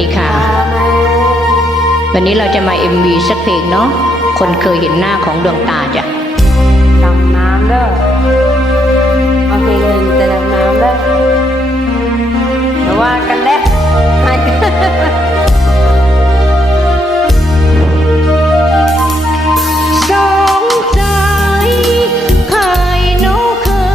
ดีค่ะ วันนี้เราจะมาเอ็มวีสักเพลงเนาะคนเคยเห็นหน้าของดวงตาจ้ะดำน้ำเด้อ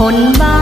ผลบ้า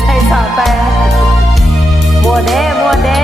ใจสาวแต่บัวเด้บัวเด้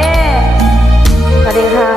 สวัสดีค่ะ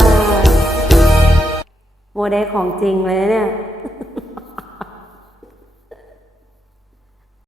บัวเด้ของจริงเลยเนี่ย